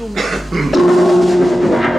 そ。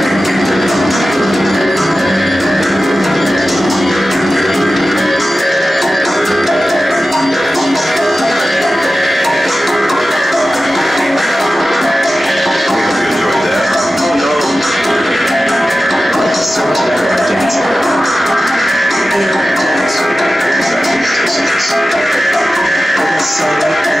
So now,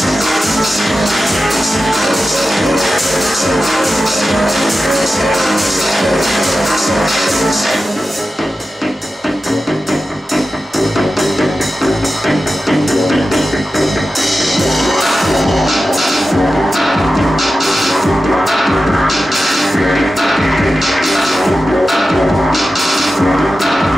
Thank you.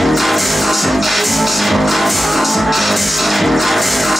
i'm so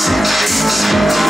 Thank